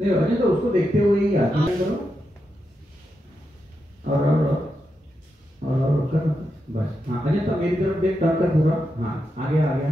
नहीं अजय तो उसको देखते हुए ही आगे करो और और और और कर। बस हाँ अजय तो मेरी तरफ़ देख टर्न कर पूरा हाँ आ गया आ गया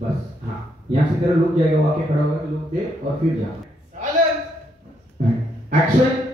बस हाँ यहाँ से तेरा लुक जाएगा वाक्य खड़ा होगा लुक दे और फिर जा। Action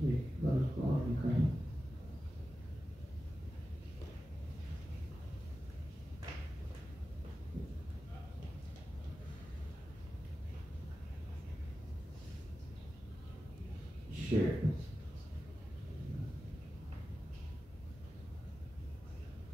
Sure. let us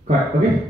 Correct, okay?